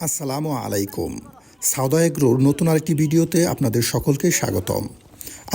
আসসালামু আলাইকুম। সাউদা এগ্রোর নতুন আরেকটি ভিডিওতে আপনাদের সকলকে স্বাগতম।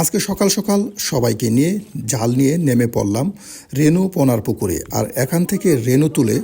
আজকে সকাল সকাল সবাইকে নিয়ে জাল নিয়ে নেমে পড়লাম রেনু পোনার পুকুরে আর এখান থেকে রেনু তুলে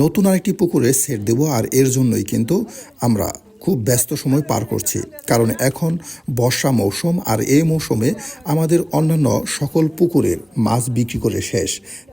নতুন আরেকটি পুকুরে সেট দেব আর এর জন্যই কিন্তু আমরা খুব ব্যস্ত সময় পার করছি। কারণ এখন বর্ষা মৌসুম আর এই মৌসুমে আমাদের অন্যান্য সকল পুকুরের মাছ বিক্রি করে শেষ।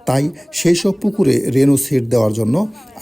তাই সেই সব পুকুরে রেনু সেট দেওয়ার জন্য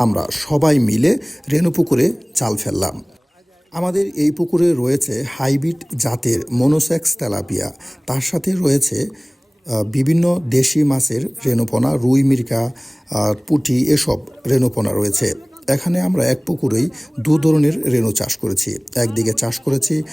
আমরা সবাই মিলে রেনু পুকুরে জাল ফেললাম। আমাদের এই পুকুরে রয়েছে হাইব্রিড জাতের মনোসেক্স তেলাপিয়া। তার সাথে রয়েছে বিভিন্ন দেশি মাছের রেণুপনা, রুই মির্কা পুঁটি, এসব রেণুপনা রয়েছে। এখানে আমরা এক পুকুরেই দু ধরনের রেণু চাষ করেছি। একদিকে চাষ করেছি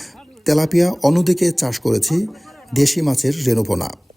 তেলাপিয়া, অন্যদিকে চাষ করেছি দেশি মাছের রেণুপনা।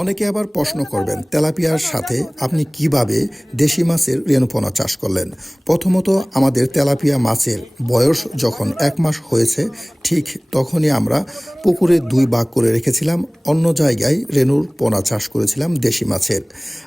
অনেকে আবার প্রশ্ন করবেন, তেলাপিয়ার সাথে আপনি কীভাবে দেশি মাছের রেণুপনা চাষ করলেন? প্রথমত আমাদের তেলাপিয়া মাছের বয়স যখন এক মাস হয়েছে, ঠিক তখনই আমরা পুকুরে দুই ভাগ করে রেখেছিলাম, অন্য জায়গায় রেণুর পোনা চাষ করেছিলাম দেশি মাছের।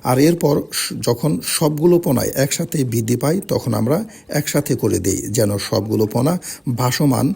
আর এরপর যখন সবগুলো পোনায় একসাথে বৃদ্ধি পায়, তখন আমরা একসাথে করে দিই, যেন সবগুলো পোনা ভাসমান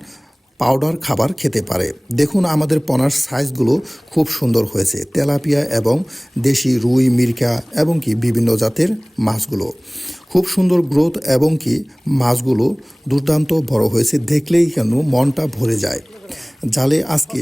পাউডার খাবার খেতে পারে। দেখুন আমাদের পনার সাইজগুলো খুব সুন্দর হয়েছে। তেলাপিয়া এবং দেশি রুই মির্কা এবং কি বিভিন্ন জাতের মাছগুলো। খুব সুন্দর গ্রোথ এবং কি মাছগুলো দুর্দান্ত বড় হয়েছে। দেখলেই কেন মনটা ভরে যায়। জালে আজকে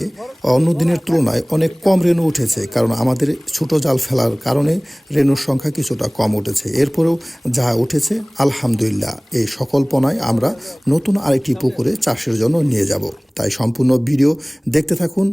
অন্য দিনের তুলনায় অনেক কম রেণু উঠেছে, কারণ আমাদের ছোট জাল ফেলার কারণে রেণুর সংখ্যা কিছুটা কম উঠেছে। এরপরেও যা উঠেছে, আলহামদুলিল্লাহ, এই সকল পনায় আমরা নতুন আরেকটি পুকুরে চাষের জন্য নিয়ে যাব। তাই সম্পূর্ণ ভিডিও দেখতে থাকুন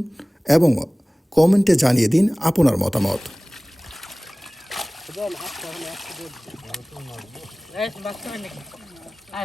এবং কমেন্টে জানিয়ে দিন আপনার মতামত।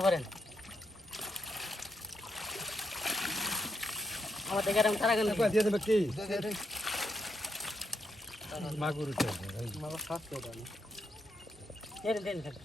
করেন আয় আমাদের গ্রাম তারা গেল দিয়ে দেবে কি? মাগুর দেন দেন দেন।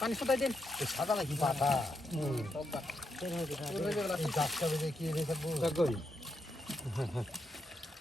পানি সবাই দেন। সাদা নাকি পাতা গাছটা রেখে থাকব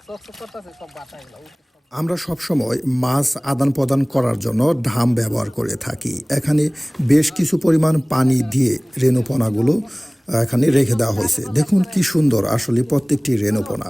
সব সব করতেছে সব বাতা এগুলো। আমরা সবসময় মাছ আদান প্রদান করার জন্য ঢাম ব্যবহার করে থাকি। এখানে বেশ কিছু পরিমাণ পানি দিয়ে রেণুপনাগুলো এখানে রেখে দেওয়া হয়েছে। দেখুন কি সুন্দর আসলে প্রত্যেকটি রেণুপনা।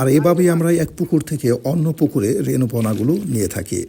আর এভাবেই আমরা এক পুকুর থেকে অন্য পুকুরে রেণুপনাগুলো নিয়ে থাকি।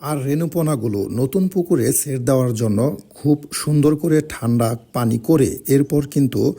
আর রেণুপনাগুলো নতুন পুকুরে সেট দেওয়ার জন্য খুব সুন্দর করে ঠান্ডা পানি করে এরপর কিন্তু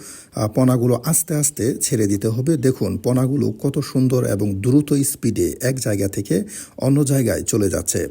পনাগুলো আস্তে আস্তে ছেড়ে দিতে হবে। দেখুন, পনাগুলো কত সুন্দর এবং দ্রুত স্পিডে এক জায়গা থেকে অন্য জায়গায় চলে যাচ্ছে।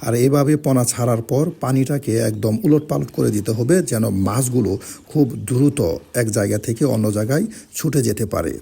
আর এভাবে পনা ছাড়ার পর পানিটাকে একদম উলট পালট করে দিতে হবে যেন মাছগুলো খুব দ্রুত এক জায়গা থেকে অন্য জায়গায় ছুটে যেতে পারে।